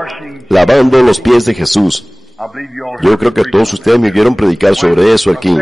lavando los pies de Jesús. Yo creo que todos ustedes me vieron predicar sobre eso aquí.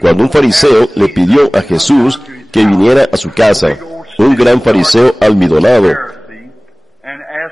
Cuando un fariseo le pidió a Jesús que viniera a su casa, un gran fariseo almidonado,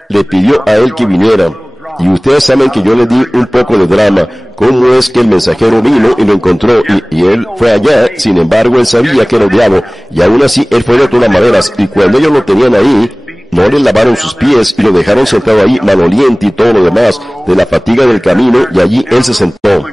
le pidió a él que viniera. Y ustedes saben que yo le di un poco de drama, cómo es que el mensajero vino y lo encontró y, él fue allá, sin embargo él sabía que era el diablo, y aún así él fue de todas maneras, y cuando ellos lo tenían ahí, no le lavaron sus pies y lo dejaron sentado ahí maloliente y todo lo demás de la fatiga del camino y allí él se sentó.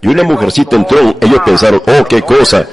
y una mujercita entró, ellos pensaron, oh, qué cosa,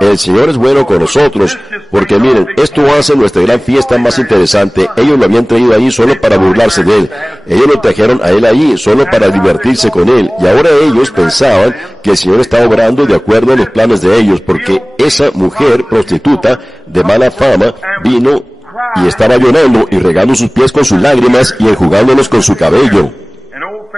el Señor es bueno con nosotros, porque miren, esto hace nuestra gran fiesta más interesante. Ellos lo habían traído ahí solo para burlarse de él. Ellos lo trajeron a él ahí solo para divertirse con él. Y ahora ellos pensaban que el Señor estaba obrando de acuerdo a los planes de ellos, porque esa mujer prostituta de mala fama vino y estaba llorando y regando sus pies con sus lágrimas y enjugándolos con su cabello.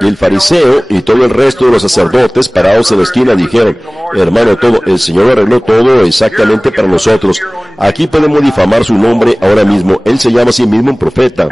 Y el fariseo y todo el resto de los sacerdotes parados en la esquina dijeron, hermano, todo, el Señor arregló todo exactamente para nosotros. Aquí podemos difamar su nombre ahora mismo. Él se llama a sí mismo un profeta.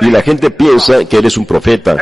Y la gente piensa que él es un profeta.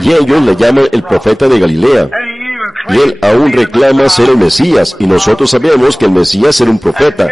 Y ellos le llaman el profeta de Galilea. Y él aún reclama ser el Mesías. Y nosotros sabemos que el Mesías era un profeta.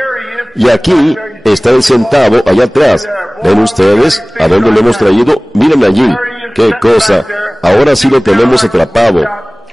Y aquí está él sentado allá atrás. ¿Ven ustedes a dónde lo hemos traído? Miren allí. ¡Qué cosa! Ahora sí lo tenemos atrapado.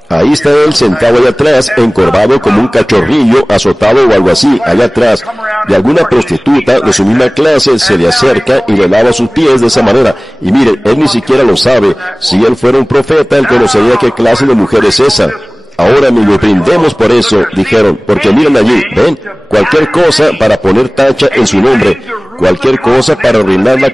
Ahí está él sentado allá atrás, encorvado como un cachorrillo, azotado o algo así, allá atrás. Y alguna prostituta de su misma clase se le acerca y le lava sus pies de esa manera. Y mire, él ni siquiera lo sabe. Si él fuera un profeta, él conocería qué clase de mujer es esa. Ahora lo brindemos por eso, dijeron, porque miren allí, ven, cualquier cosa para poner tacha en su nombre, cualquier cosa para arruinar la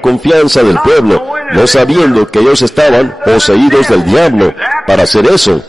confianza del pueblo, no sabiendo que ellos estaban poseídos del diablo para hacer eso.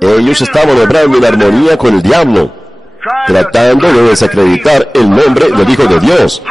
Ellos estaban obrando en armonía con el diablo, tratando de desacreditar el nombre del Hijo de Dios.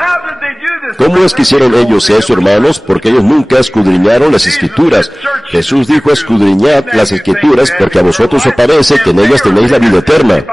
¿Cómo es que hicieron ellos eso, hermanos? Porque ellos nunca escudriñaron las escrituras. Jesús dijo, escudriñad las escrituras porque a vosotros os parece que en ellas tenéis la vida eterna.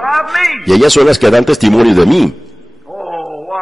Y ellas son las que dan testimonio de mí.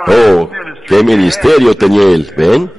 Oh, qué ministerio tenía él, ¿ven?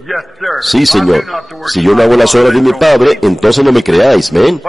Sí, Señor. Si yo no hago las obras de mi Padre, entonces no me creáis, ¿ven?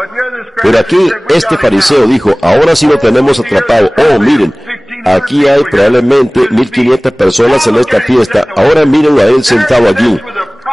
Pero aquí este fariseo dijo, ahora sí lo tenemos atrapado. Oh, miren, aquí hay probablemente 1500 personas en esta fiesta. Ahora mírenlo a él sentado allí.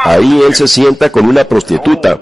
Ahí él se sienta con una prostituta.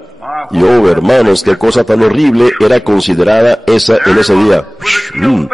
Y oh, hermanos, qué cosa tan horrible era considerada esa en ese día. Mm.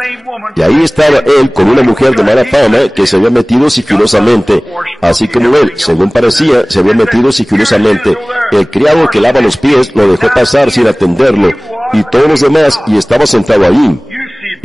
Y ahí estaba él con una mujer de mala fama que se había metido sigilosamente, así como él, según parecía, se había metido sigilosamente. El criado que lava los pies lo dejó pasar sin atenderlo, y todos los demás, y estaba sentado ahí.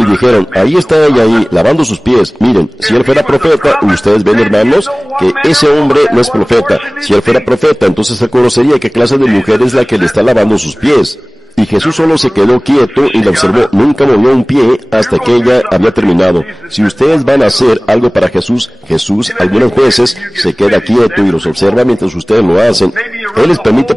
Dijeron, ahí está ella ahí, lavando sus pies. Miren, si él fuera profeta, ustedes ven hermanos, que ese hombre no es profeta. Si él fuera profeta, entonces se conocería qué clase de mujer es la que le está lavando sus pies. Y Jesús solo se quedó quieto y la observó. Nunca movió un pie hasta que ella había terminado. Si ustedes van a hacer algo para Jesús, Jesús algunas veces se queda quieto y los observa mientras ustedes lo hacen. Él les permite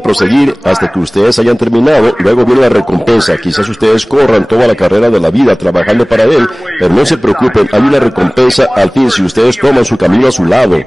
proseguir hasta que ustedes hayan terminado. Luego viene la recompensa. Quizás ustedes corran toda la carrera de la vida trabajando para Él, pero no se preocupen. Hay una recompensa al fin si ustedes toman su camino a su lado.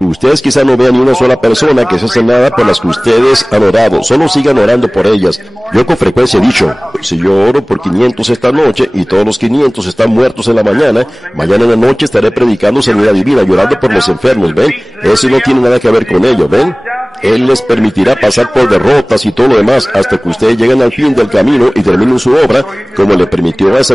Ustedes quizá no vean ni una sola persona que se hace nada por las que ustedes han orado. Solo sigan orando por ellas. Yo con frecuencia he dicho, si yo oro por 500 esta noche y todos los 500 están muertos en la mañana, mañana en la noche estaré predicando sanidad divina, llorando por los enfermos, ¿ven? Eso no tiene nada que ver con ello, ¿ven? Él les permitirá pasar por derrotas y todo lo demás hasta que ustedes lleguen al fin del camino y terminen su obra, como le permitió a esa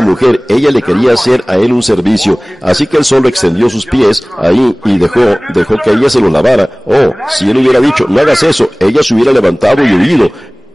mujer. Ella le quería hacer a él un servicio, así que él solo extendió sus pies ahí y dejó, dejó que ella se lo lavara. Oh, si él hubiera dicho, no hagas eso, ella se hubiera levantado y huido,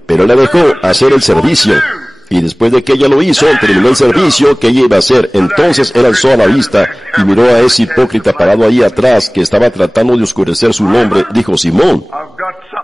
pero la dejó hacer el servicio. Y después de que ella lo hizo, terminó el servicio que ella iba a hacer. Entonces él alzó a la vista y miró a ese hipócrita parado ahí atrás que estaba tratando de oscurecer su nombre. Dijo, Simón,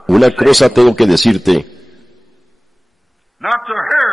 una cosa tengo que decirte.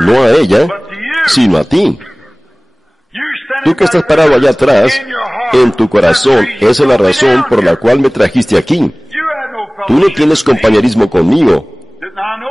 No a ella, sino a ti. Tú que estás parado allá atrás, en tu corazón, esa es la razón por la cual me trajiste aquí. Tú no tienes compañerismo conmigo.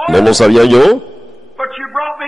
¿No lo sabía yo?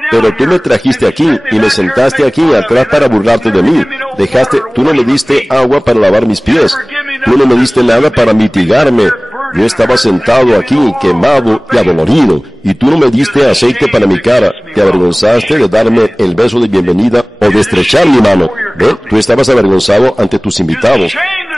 Pero tú me trajiste aquí y me sentaste aquí atrás para burlarte de mí. Dejaste, tú no me diste agua para lavar mis pies. Tú no me diste nada para mitigarme. Yo estaba sentado aquí, quemado y adolorido, y tú no me diste aceite para mi cara. Te avergonzaste de darme el beso de bienvenida o de estrechar mi mano. ¿Ve? Tú estabas avergonzado ante tus invitados.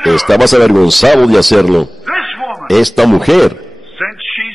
Estabas avergonzado de hacerlo. Esta mujer,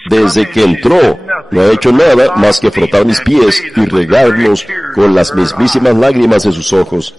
desde que entró, no ha hecho nada más que frotar mis pies y regarlos con las mismísimas lágrimas de sus ojos,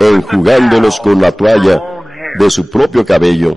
enjugándolos con la toalla de su propio cabello.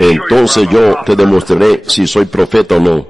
Entonces yo te demostraré si soy profeta o no.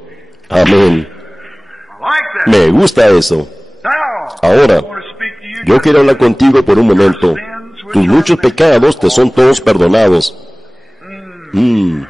Amén. Me gusta eso. Ahora, yo quiero hablar contigo por un momento. Tus muchos pecados te son todos perdonados. Mm.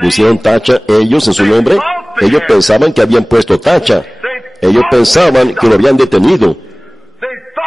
Pusieron tacha ellos en su nombre. Ellos pensaban que habían puesto tacha. Ellos pensaban que lo habían detenido.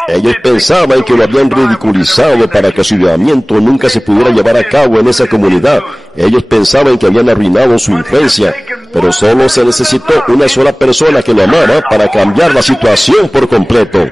Ellos pensaban que lo habían ridiculizado para que su llamamiento nunca se pudiera llevar a cabo en esa comunidad. Ellos pensaban que habían arruinado su influencia, pero solo se necesitó una sola persona que lo amara para cambiar la situación por completo.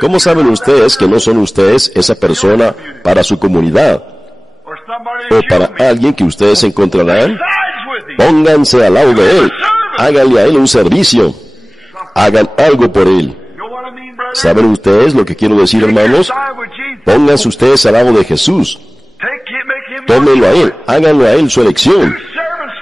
¿Cómo saben ustedes que no son ustedes esa persona para su comunidad? ¿O para alguien que ustedes encontrarán? Pónganse al lado de él. Háganle a él un servicio hagan algo por él. ¿Saben ustedes lo que quiero decir, hermanos? Pónganse ustedes al lado de Jesús. Tómenlo a Él, háganlo a Él su elección.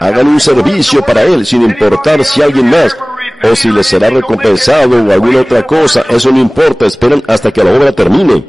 Hagan un servicio para Él, sin importar si alguien más o si les será recompensado o alguna otra cosa, eso no importa, esperen hasta que la obra termine.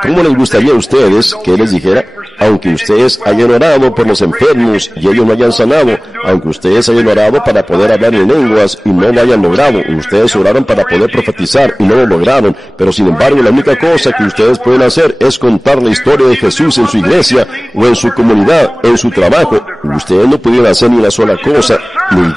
¿Cómo les gustaría a ustedes que les dijera, aunque ustedes hayan orado por los enfermos y ellos no hayan sanado, aunque ustedes hayan orado para poder hablar en lenguas y no lo hayan logrado, ustedes oraron para poder profetizar y no lo lograron, pero sin embargo la única cosa que ustedes pueden hacer es contar la historia de Jesús en su iglesia o en su comunidad, en su trabajo. Ustedes no pudieron hacer ni una sola cosa,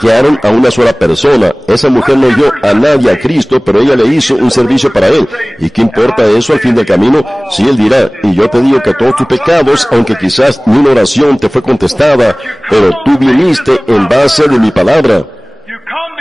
guiaron a una sola persona. Esa mujer no dio a nadie a Cristo, pero ella le hizo un servicio para él. ¿Y qué importa eso al fin del camino? Si él dirá, y yo te digo que todos tus pecados aunque quizás ni una oración te fue contestada, pero tú viniste en base de mi palabra.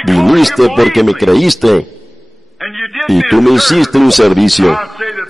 Viniste porque me creíste. Y tú me hiciste un servicio.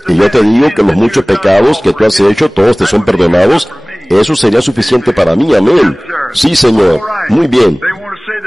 Y yo te digo que los muchos pecados que tú has hecho, todos te son perdonados. Eso sería suficiente para mí, amén. Sí, Señor. Muy bien.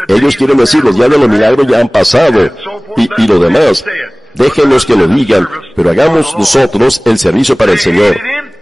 Ellos quieren decir, los días de los milagros ya han pasado. Y, y lo demás. Déjenlos que lo digan, pero hagamos nosotros el servicio para el Señor.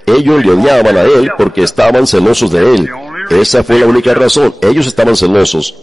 Ellos le odiaban a él porque estaban celosos de él. Esa fue la única razón. Ellos estaban celosos.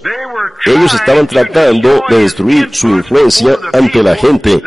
Ellos estaban tratando de destruir su influencia ante la gente,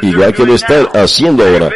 igual que lo están haciendo ahora.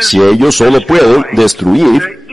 Si ellos solo pueden destruir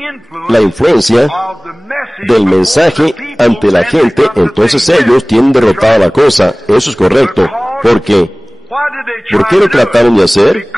la influencia del mensaje ante la gente, entonces ellos tienen derrotada la cosa. Eso es correcto. Porque, ¿por qué lo trataron de hacer?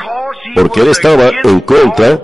Porque él estaba en contra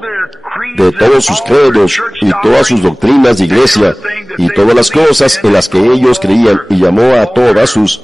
de todos sus credos y todas sus doctrinas de iglesia y todas las cosas en las que ellos creían y llamó a todas sus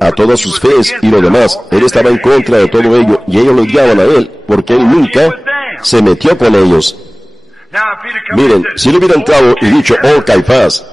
a todas sus fees y lo demás. Él estaba en contra de todo ello y ellos lo guiaban a él porque él nunca se metió con ellos. Miren, si le hubiera entrado y dicho, oh Caifás,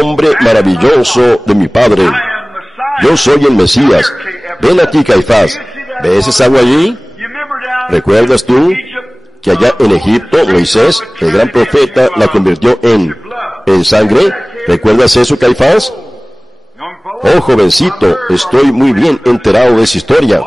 hombre maravilloso de mi padre, yo soy el Mesías, ven aquí Caifás, ¿ves esa agua allí? ¿Recuerdas tú que allá en Egipto Moisés, el gran profeta, la convirtió en, en sangre? ¿Recuerdas eso, Caifás? Oh, jovencito, estoy muy bien enterado de esa historia.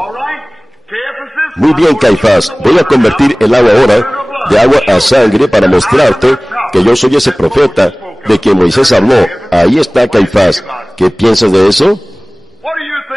Muy bien, Caifás, voy a convertir el agua ahora de agua a sangre para mostrarte que yo soy ese profeta de que Moisés habló. Ahí está, Caifás. ¿Qué piensas de eso?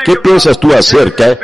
¿Qué piensas tú acerca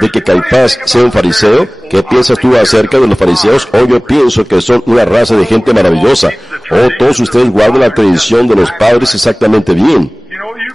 de que Caifás sea un fariseo? ¿Qué piensas tú acerca de los fariseos? Oh, yo pienso que son una raza de gente maravillosa. Oh, todos ustedes guardan la tradición de los padres exactamente bien.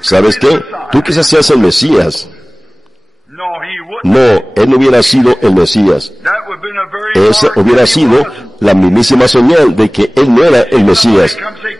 ¿Sabes qué? Tú quizás seas el Mesías. No, él no hubiera sido el Mesías. Esa hubiera sido la mismísima señal de que él no era el Mesías.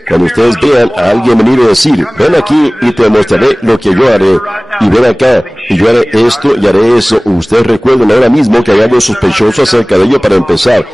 Cuando ustedes vean a alguien venir y decir, ven aquí y te mostraré lo que yo haré, y ven acá, y yo haré esto y haré eso, ustedes recuerden ahora mismo que hay algo sospechoso acerca de ello para empezar.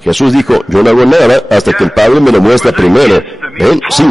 Jesús dijo, yo no hago nada hasta que el Padre me lo muestre primero. Él, sí,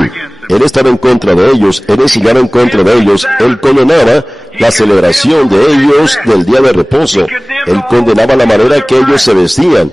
él estaba en contra de ellos, él enseñaba en contra de ellos, él condenaba la celebración de ellos del día de reposo, él condenaba la manera que ellos se vestían,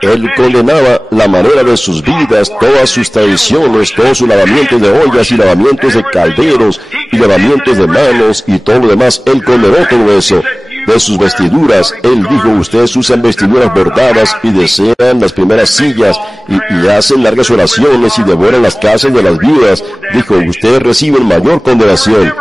él condenaba la manera de sus vidas, todas sus tradiciones, todos sus lavamientos de ollas y lavamientos de calderos y lavamientos de manos y todo lo demás. Él condenó todo eso de sus vestiduras. Él dijo, ustedes usan vestiduras bordadas y desean las primeras sillas y, hacen largas oraciones y devoran las casas de las viudas. Dijo, ustedes reciben mayor condenación.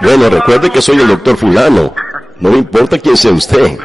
Bueno, recuerde que soy el doctor fulano. No me importa quién sea usted.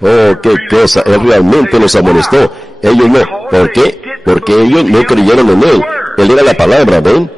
Oh, qué cosa. Él realmente los amonestó. Ellos no. ¿Por qué? Porque ellos no creyeron en él. Él era la palabra, ¿ven?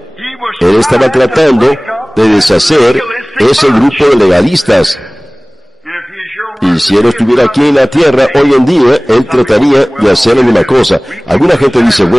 Él estaba tratando de deshacer ese grupo de legalistas. Y si él estuviera aquí en la tierra hoy en día, él trataría de hacer alguna cosa. Alguna gente dice, bueno,